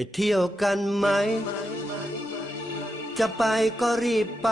ไปเที่ยวกันไหม จะไปก็รีบไป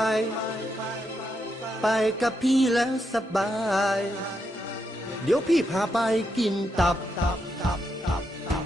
ไปกับพี่แล้วสบาย เดี๋ยวพี่พาไปกินตับตับตับตับตับ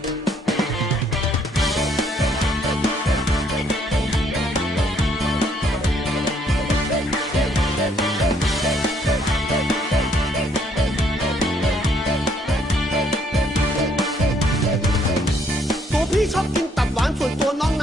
ตัวพี่ชอบกิน หวานส่วนตัวน้อง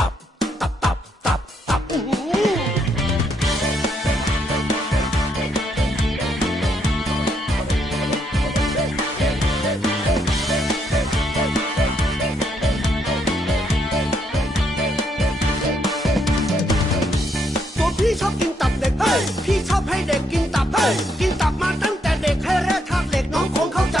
อบให้เด็กกินตับเฮ้ยกินตับมาตั้งแต่เด็กให้แรกทางเหล็กน้องคงเข้าใจ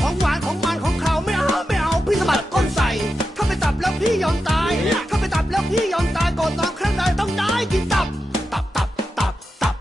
ของหวานของมันของเขาไม่เอาไม่เอาพี่สะบัดก้นใส่ถ้าไปตับแล้วพี่ยอมตายถ้าไปตับแล้วพี่ยอมตายก่อนนอนครั้งใดต้องได้กินตับ ตับตับตับตับ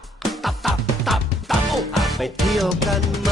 ตับตับตับตับโอ้ไปเที่ยวกันไหม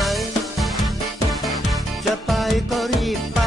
จะไปก็รีบไป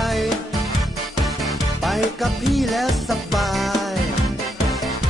ไปกับพี่แล้วสบาย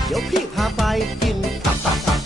เดี๋ยวพี่พาไปกินตับตับตับ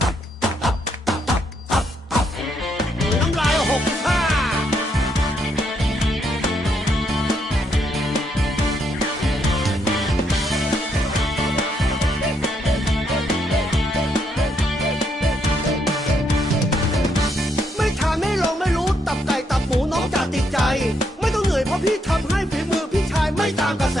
พราะพี่ทำให้ฝีมือพี่ชายไม่ตามกระแส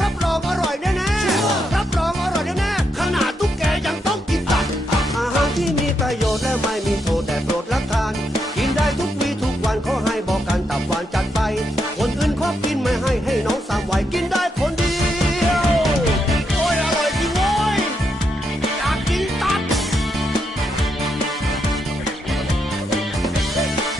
รับรองอร่อยแน่ๆรับรองอร่อยแน่ๆขนาดตุ๊กแกยังต้องกินตับอาหารที่มีประโยชน์และไม่มีโทษแต่โปรดรับทาน กินได้ทุกวีทุกวันเขาให้บอกกันตับหวานจัดไปคน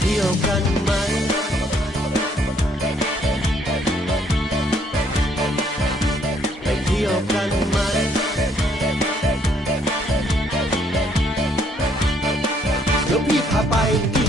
เที่ยวกันไหมไปเที่ยวกันไหมเดี๋ยวพี่พาไปกิ